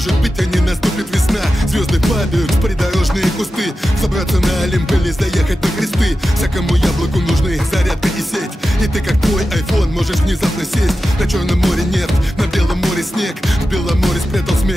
Может быть, и не наступит весна. Звезды падают в придорожные кусты. Собраться на Олимп или заехать на кресты Всякому яблоку нужны зарядка и сеть. И ты, как твой айфон, можешь внезапно сесть. На Черном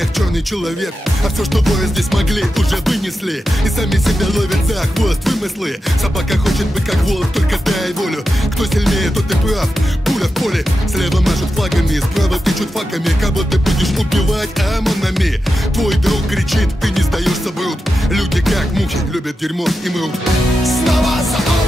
смех черный человек. А все, что двое здесь могли, уже вынесли. И сами себя ловят за хвост вымыслы. Собака хочет быть как волк, только дай волю. Кто сильнее, тот и прав. Пуля в поле, слева машут флагами. Справа тычут факами, кого ты будешь убивать ОМОНами? Твой друг кричит, ты не сдаешься, брут. Люди как мухи, любят дерьмо и мрут. Снова за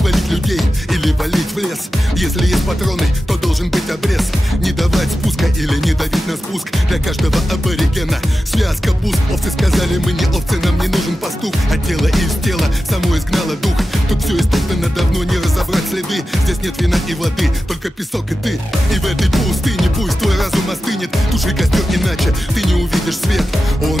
людей или валить в лес. Если есть патроны, то должен быть обрез. Не давать спуска или не давить на спуск. Для каждого аборигена Связка пуст, овцы сказали мы не овцы Нам не нужен пастух, а тело из тела Само изгнало дух. Тут все истоптано давно, не разобрать следы. Здесь нет вина и воды, только песок и ты. И в этой пустыне пусть твой разум остынет. Туши костер иначе, ты не увидишь свет. Он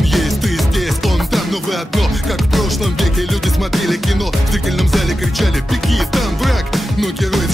есть, ты здесь, он там, но вы одно. Как в прошлом веке люди смотрели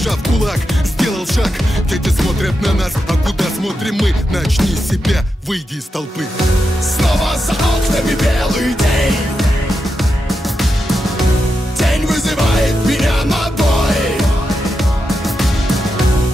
сжав кулак, сделал шаг. Дети смотрят на нас, а куда смотрим мы? Начни с себя, выйди из толпы. Снова за окнами белый день. День вызывает меня на бой.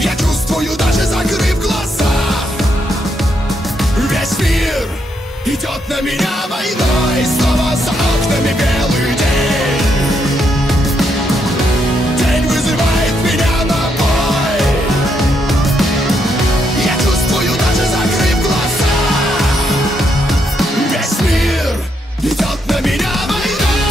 Я чувствую, даже закрыв глаза. Весь мир идет на меня война